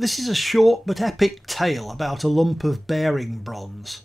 This is a short but epic tale about a lump of bearing bronze.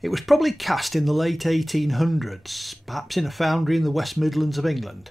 It was probably cast in the late 1800s, perhaps in a foundry in the West Midlands of England.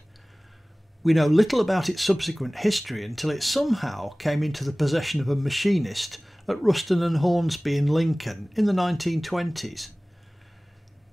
We know little about its subsequent history until it somehow came into the possession of a machinist at Ruston and Hornsby in Lincoln in the 1920s.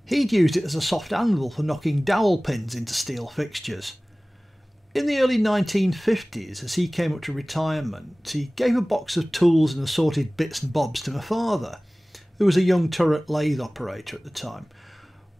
He'd used it as a soft anvil for knocking dowel pins into steel fixtures. In the early 1950s, as he came up to retirement, he gave a box of tools and assorted bits and bobs to my father, who was a young turret lathe operator at the time,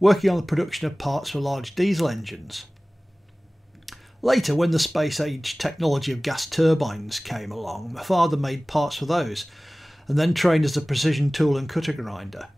working on the production of parts for large diesel engines. Later, when the space age technology of gas turbines came along, my father made parts for those, and then trained as a precision tool and cutter grinder.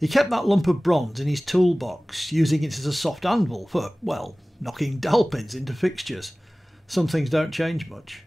He kept that lump of bronze in his toolbox, using it as a soft anvil for, well, knocking dowel pins into fixtures. Some things don't change much.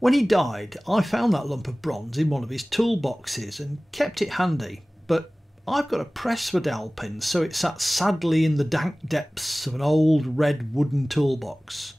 When he died, I found that lump of bronze in one of his toolboxes and kept it handy, but I've got a press for dowel pins, so it sat sadly in the dank depths of an old red wooden toolbox.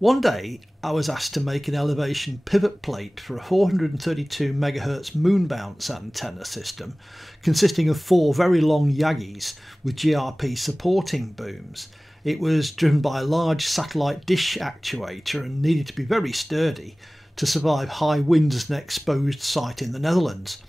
One day I was asked to make an elevation pivot plate for a 432 MHz moon bounce antenna system consisting of four very long Yagis with GRP supporting booms. It was driven by a large satellite dish actuator and needed to be very sturdy to survive high winds and exposed site in the Netherlands.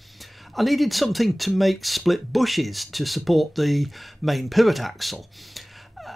I needed something to make split bushes to support the main pivot axle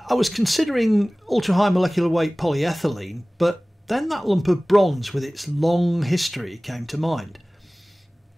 I was considering ultra high molecular weight polyethylene, but then that lump of bronze with its long history came to mind.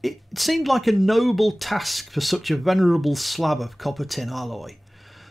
It seemed like a noble task for such a venerable slab of copper tin alloy,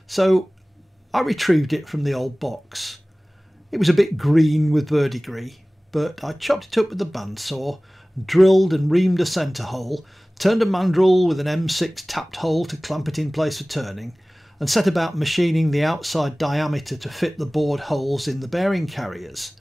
so I retrieved it from the old box. It was a bit green with verdigris, but I chopped it up with the bandsaw, drilled and reamed a centre hole, turned a mandrel with an M6 tapped hole to clamp it in place for turning, and set about machining the outside diameter to fit the bored holes in the bearing carriers.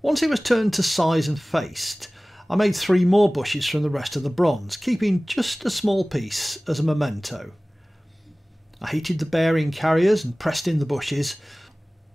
Once it was turned to size and faced, I made three more bushes from the rest of the bronze, keeping just a small piece as a memento. I heated the bearing carriers and pressed in the bushes,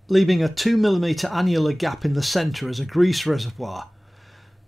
leaving a 2mm annular gap in the centre as a grease reservoir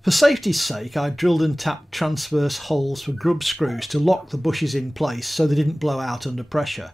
for safety's sake, I drilled and tapped transverse holes for grub screws to lock the bushes in place so they didn't blow out under pressure.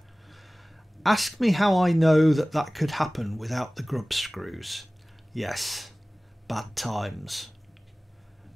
Ask me how I know that that could happen without the grub screws. Yes, bad times.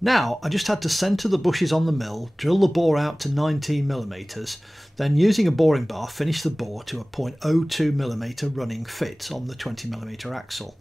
Now I just had to centre the bushes on the mill, drill the bore out to 19mm, then using a boring bar finish the bore to a 0.02mm running fit on the 20mm axle.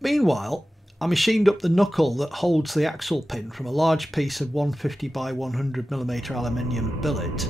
Meanwhile, I machined up the knuckle that holds the axle pin from a large piece of 150 by 100mm aluminium billet.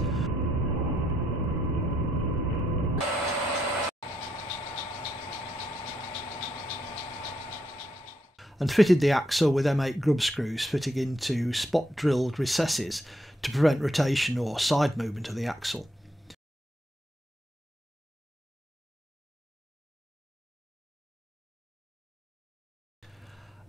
and fitted the axle with M8 grub screws fitting into spot drilled recesses to prevent rotation or side movement of the axle.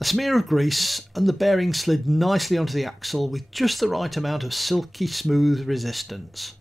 A smear of grease and the bearing slid nicely onto the axle with just the right amount of silky smooth resistance.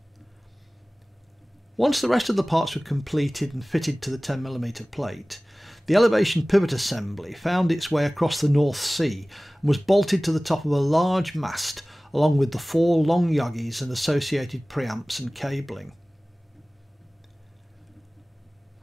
Once the rest of the parts were completed and fitted to the 10mm plate, the elevation pivot assembly found its way across the North Sea and was bolted to the top of a large mast along with the four long Yagis and associated preamps and cabling.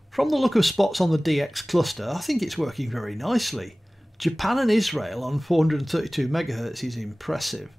From the look of spots on the DX cluster, I think it's working very nicely. Japan and Israel on 432 MHz is impressive.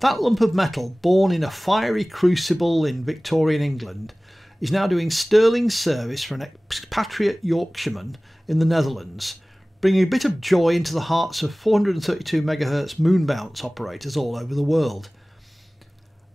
That lump of metal, born in a fiery crucible in Victorian England, is now doing sterling service for an expatriate Yorkshireman in the Netherlands, bringing a bit of joy into the hearts of 432 MHz moon bounce operators all over the world.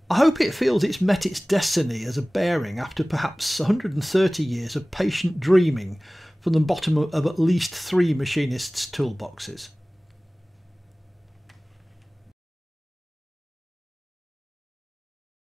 I hope it feels it's met its destiny as a bearing after perhaps 130 years of patient dreaming from the bottom of at least three machinists' toolboxes.